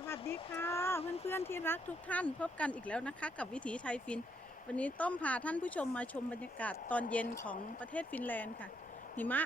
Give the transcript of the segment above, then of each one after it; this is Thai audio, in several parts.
สวัสดีค่ะ เพื่อนๆที่รักทุกท่านพบกันอีกแล้วนะคะ กับวิถีไทยฟิน วันนี้ต้อมพาท่านผู้ชมมาชมบรรยากาศตอนเย็นของประเทศฟินแลนด์ค่ะ หิมะ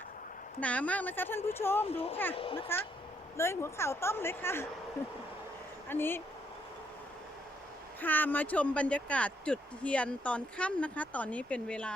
หนามากนะคะ ท่านผู้ชมดูค่ะนะคะ เลยหัวเข่าต้อมเลยค่ะ อันนี้ พามาชมบรรยากาศจุดเทียนตอนค่ำนะคะ ตอนนี้เป็นเวลา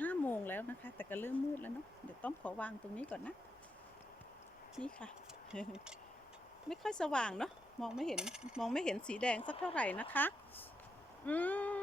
ห้าโมงแล้วนะคะ แต่ก็เริ่มมืดแล้วเนาะเดี๋ยวต้อมขอวางตรงนี้ก่อนนะนี่ค่ะ ไม่ค่อยสว่างเนาะมองไม่เห็นมองไม่เห็นสีแดงสักเท่าไหร่นะคะ อื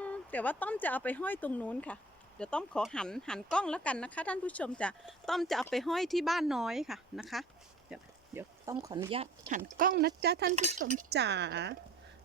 มแต่ว่าต้อมจะเอาไปห้อยตรงนู้นค่ะ เดี๋ยวต้อมขอหันหันกล้องแล้วกันนะคะ ท่านผู้ชมจะต้อมจะเอาไปห้อยที่บ้านน้อยค่ะนะคะ เดี๋ยวเดี๋ยวต้อมขออนุญาตหันกล้องนะจ๊ะท่านผู้ชมจ๋า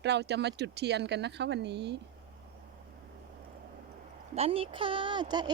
เราจะมาจุดเทียนกันนะคะวันนี้ ด้านนี้ค่ะจ้าเอ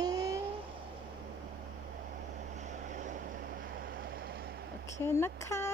โอเคนะคะ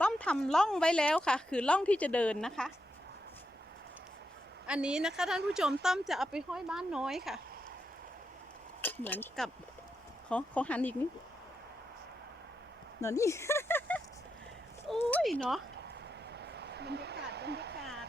ต้อม ทำล่องไว้แล้วค่ะ คือล่องที่จะเดินนะคะ อันนี้นะคะท่านผู้ชมต้อมจะเอาไปห้อยบ้านน้อยค่ะ เหมือนกับขอขอหันอีกนิดหนอนี่อุ้ยเนาะบรรยากาศบรรยากาศ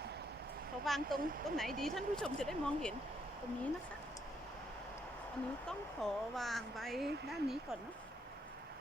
เขาวางตรงตรงไหนดีท่านผู้ชมจะได้มองเห็นตรงนี้นะคะ อันนี้ต้องขอวางไว้ด้านนี้ก่อนเนาะ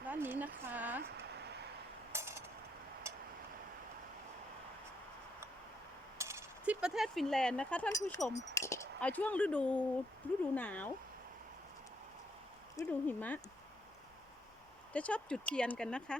ด้านนี้นะคะ ที่ประเทศฟินแลนด์นะคะ ท่านผู้ชม เอาช่วงฤดูฤดูหนาว ฤดูหิมะ จะชอบจุดเทียนกันนะคะ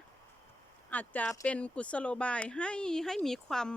อาจจะเป็นกุศโลบายให้ให้มีความ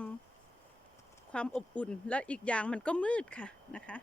ความอบอุ่น และอีกอย่างมันก็มืดค่ะนะคะ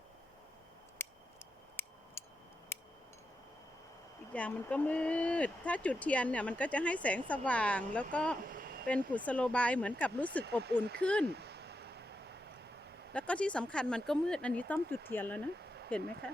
อีกอย่างมันก็มืด ถ้าจุดเทียนเนี่ยมันก็จะให้แสงสว่างแล้วก็เป็นกุศโลบายเหมือนกับรู้สึกอบอุ่นขึ้น แล้วก็ที่สำคัญมันก็มืดอันนี้ต้องจุดเทียนแล้วนะ เห็นไหมคะ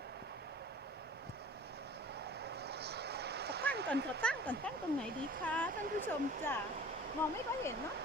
ขอตั้งก่อนขอตั้งก่อนตั้งตรงไหนดีคะท่านผู้ชมจ้ะมองไม่ค่อยเห็นเนาะ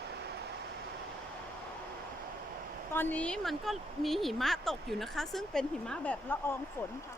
ตอนนี้มันก็มีหิมะตกอยู่นะคะ ซึ่งเป็นหิมะแบบละอองฝนค่ะ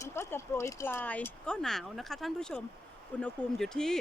มันก็จะโปรยปลายก็หนาวนะคะ ท่านผู้ชมอุณหภูมิอยู่ที่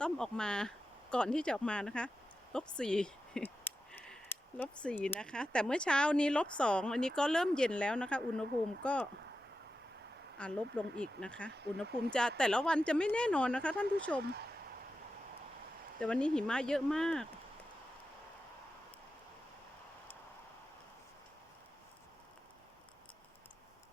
ต้อมออกมาก่อนที่จะออกมานะคะลบสี่ ลบสี่นะคะ แต่เมื่อเช้านี้ลบสองอันนี้ก็เริ่มเย็นแล้วนะคะ อุณหภูมิก็อ่าลบลงอีกนะคะ อุณหภูมิจะแต่ละวันจะไม่แน่นอนนะคะ ท่านผู้ชม แต่วันนี้หิมะเยอะมาก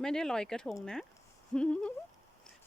ไม่ได้ลอยกระทงนะ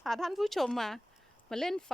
พาท่านผู้ชมมา มาเล่นไฟ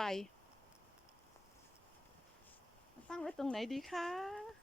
ตั้งไว้ตรงไหนดีคะ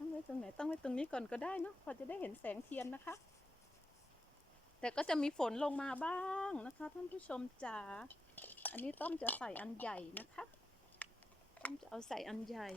ตั้งไว้ตรงไหนตั้งไว้ตรงนี้ก่อนก็ได้เนาะพอจะได้เห็นแสงเทียนนะคะ แต่ก็จะมีฝนลงมาบ้างนะคะ ท่านผู้ชมจ๋าอันนี้ต้อมจะใส่อันใหญ่นะคะ ต้อมจะเอาใส่อันใหญ่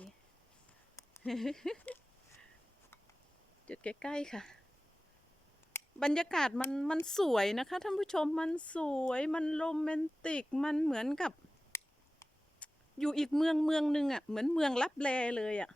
จุดใกล้ๆค่ะ บรรยากาศมันมันสวยนะคะ ท่านผู้ชมมันสวยมันโรแมนติกมันเหมือนกับ อยู่อีกเมืองเมืองหนึ่งอะ่ะเหมือนเมืองลับแลเลยอะ่ะ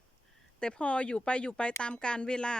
แต่พออยู่ไปอยู่ไปตามการเวลา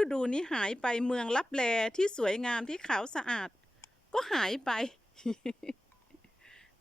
ฤดูนี้หายไปเมืองลับแลที่สวยงามที่ขาวสะอาด ก็หายไป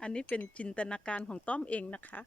อันนี้เป็นจินตนาการของต้อมเองนะคะ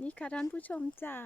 นี่ค่ะท่านผู้ชมจ๋า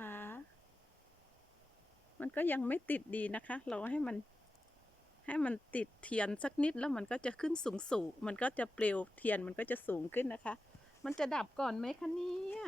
มันก็ยังไม่ติดดีนะคะ เราให้มันให้มันติดเทียนสักนิดแล้วมันก็จะขึ้นสูงสูงมันก็จะเปลวเทียนมันก็จะสูงขึ้นนะคะ มันจะดับก่อนไหมคะเนี่ย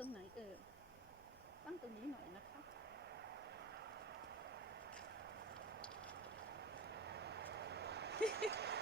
ตั้งตรงไหนเออตั้งตรงนี้หน่อยนะคะ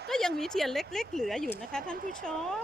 ก็ยังมีเทียนเล็ก ๆ เหลืออยู่นะคะ ท่านผู้ชม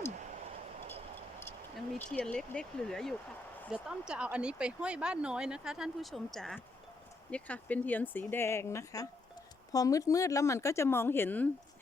ยังมีเทียนเล็ก ๆ เหลืออยู่ค่ะ เดี๋ยวต้อมจะเอาอันนี้ไปห้อยบ้านน้อยนะคะ ท่านผู้ชมจ๋านี่ค่ะ เป็นเทียนสีแดงนะคะ พอมืดๆแล้วมันก็จะมองเห็น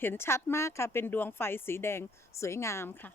เห็นชัดมากค่ะ เป็นดวงไฟสีแดงสวยงามค่ะ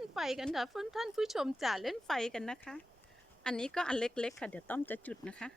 ่นไฟกันค่ะท่านผู้ชมจ๋าเล่นไฟกันนะคะ อันนี้ก็อันเล็กๆค่ะ เดี๋ยวต้อมจะจุดนะคะ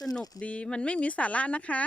สนุกดีมันไม่มีสาระนะคะ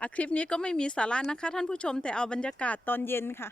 อะคลิปนี้ก็ไม่มีสาระนะคะ ท่านผู้ชมแต่เอาบรรยากาศตอนเย็นค่ะ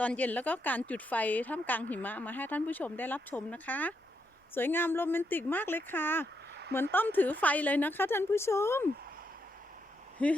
ตอนเย็นแล้วก็การจุดไฟท่ามกลางหิมะมาให้ท่านผู้ชมได้รับชมนะคะ สวยงามโรแมนติกมากเลยค่ะ เหมือนต้อมถือไฟเลยนะคะ ท่านผู้ชม อย่า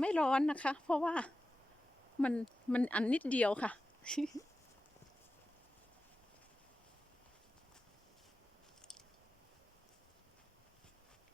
ไม่ร้อนนะคะ เพราะว่ามันมันอันนิดเดียวค่ะ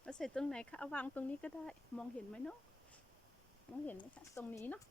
เอาใส่ตรงไหนคะเอาวางตรงนี้ก็ได้ มองเห็นไหมเนาะมองเห็นไหมคะตรงนี้เนาะ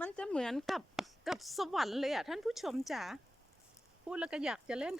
มันจะเหมือนกับกับสวรรค์เลยอะท่านผู้ชมจ๋าพูดแล้วก็อยากจะเล่น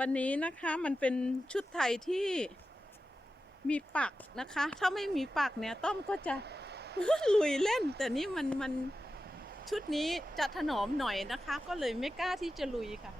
วันนี้นะคะมันเป็นชุดไทยที่มีปักนะคะ ถ้าไม่มีปักเนี่ยต้อมก็จะลุยเล่น แต่นี่มันมันชุดนี้จะถนอมหน่อยนะคะ ก็เลยไม่กล้าที่จะลุยค่ะ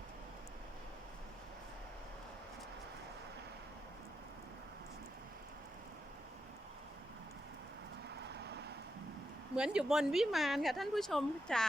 เหมือนอยู่บนวิมานค่ะท่านผู้ชมจ๋า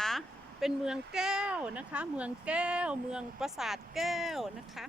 เป็นเมืองแก้วนะคะ เมืองแก้ว เมืองปราสาทแก้วนะคะ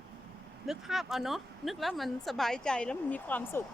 นึกภาพเอาเนาะนึกแล้วมันสบายใจแล้วมันมีความสุข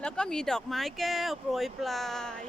แล้วก็มีดอกไม้แก้วโปรยปลาย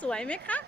สวยไหมคะ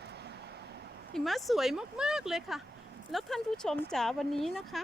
หิมะสวยมากๆเลยค่ะ แล้วท่านผู้ชมจ๋าวันนี้นะคะ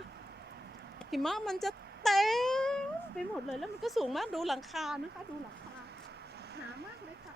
หิมะมันจะเต็มไปหมดเลยแล้วมันก็สูงมากดูหลังคานะคะ ดูหลังคาหนามากเลยค่ะ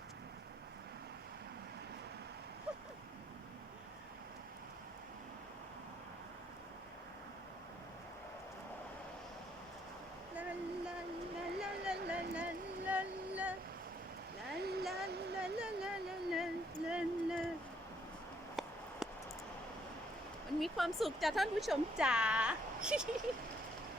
มันมีความสุขจ้ะท่านผู้ชมจ๋า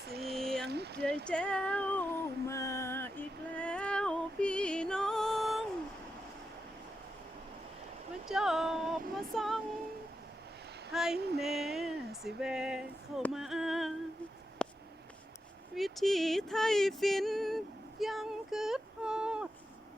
เสียงเจยแจ้วมาอีกแล้วพี่น้องมาจอบมาส่อง ให้แน่สิแวะเข้ามา วิธีไทยฟินยังเกิดฮอด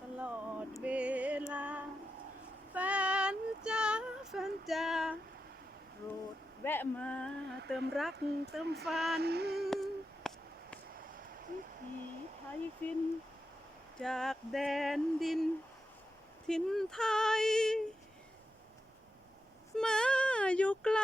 ตลอดเวลา จ้าโปรดแวะมาเติมรักเติมฝันวิถีไทยฟิน จากแดนดินถิ่นไทย มาอยู่ไกล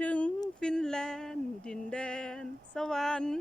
ถึงฟินแลนด์ ดินแดนสวรรค์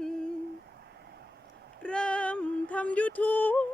เริ่มทำ YouTube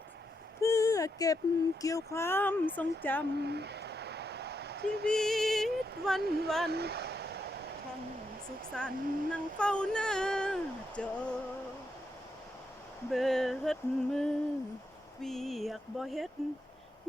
เพื่อเก็บเกี่ยวความทรงจำ ชีวิตวันวันทั้งสุขสันต์นั่งเฝ้าหน้าจอ เบิดมือเวียกบ่เฮ็ด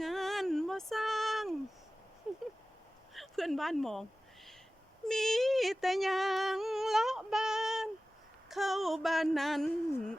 งานบ่สร้าง เพื่อนบ้านมอง มีแต่ยางเลาะบ้าน เข้าบ้านนั้น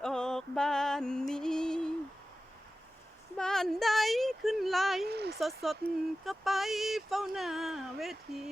ออกบ้านนี้ บ้านใดขึ้นไหลสดสดก็ไปเฝ้าหน้าเวที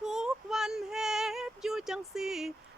ทุกวันเฮ็ดอยู่จังสี่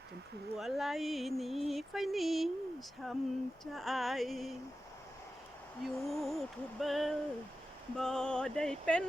จนผัวไล่หนีค่อยหนีช้ำใจยูทูบเบอร์บ่ได้เป็น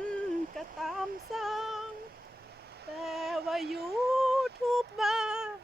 ก็ตามสร้างแต่ว่ายูทูบเบอร์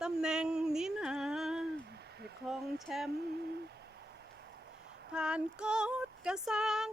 ตำแหน่งนี้นาให้ของแชมป์ ผ่านกฎกระสร้าง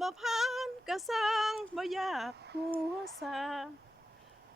บ่ผ่านกระสร้างบ่อยากหัวซา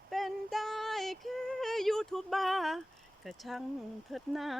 เป็นได้แค่ยูทูบบาร์ก็ช่างเถิดนา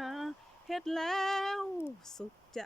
เฮ็ดแล้วสุขใจ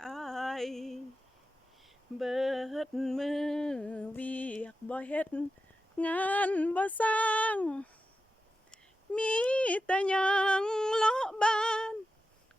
เบิดมือเวียกบ่เฮ็ดงานบ่สร้าง มีแต่ยังเลาะบ้าน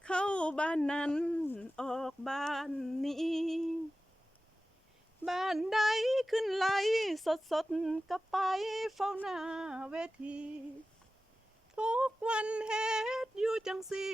เข้าบ้านนั้น ออกบ้านนี้ บ้านใดขึ้นไหลสดสดก็ไปเฝ้าหน้าเวที ทุกวันเฮ็ดอยู่จังสี่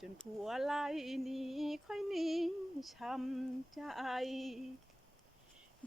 จนผัวไล่หนีค่อยหนีช้ำใจ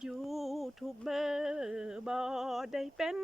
ยูทูบเบอร์บอได้เป็น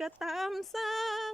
กระตามสร้าง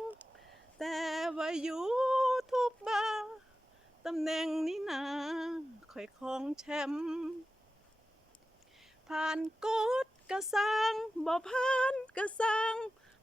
แต่ว่ายูทูบเบอร์ ตำแหน่งนี้นาคอยคองแชมป์ผ่านกฎกระสังบ่ผ่านกระสัง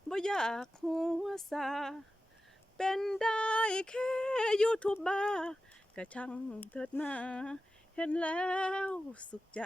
บ่อยากหัวซาเป็นได้แค่ยูทูบบอร์กระช่างเถิดนาเห็นแล้วสุขใจ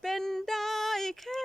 เป็นได้แค่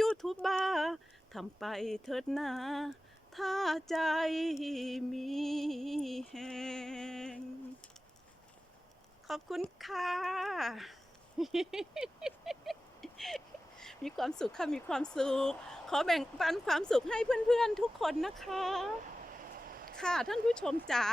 ยูทูบบอร์ทำไปเถิดนาถ้าใจมีแห อบคุณค่ะ มีความสุขค่ะ มีความสุข ขอแบ่งปันความสุขให้เพื่อนๆทุกคนนะคะ ค่ะท่านผู้ชมจ๋า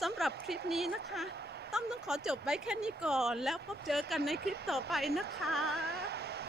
สำหรับคลิปนี้นะคะ ต้องต้องขอจบไว้แค่นี้ก่อน แล้วพบเจอกันในคลิปต่อไปนะคะ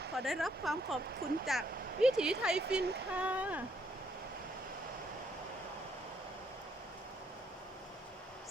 ขอได้รับความขอบคุณจากวิถีไทยฟินค่ะ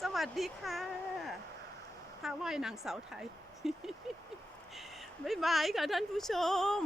สวัสดีค่ะ ว่ายนางสาวไทยบ๊ายบายค่ะท่านผู้ชม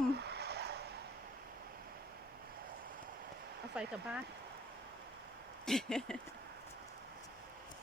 เอาไฟกลับบ้าน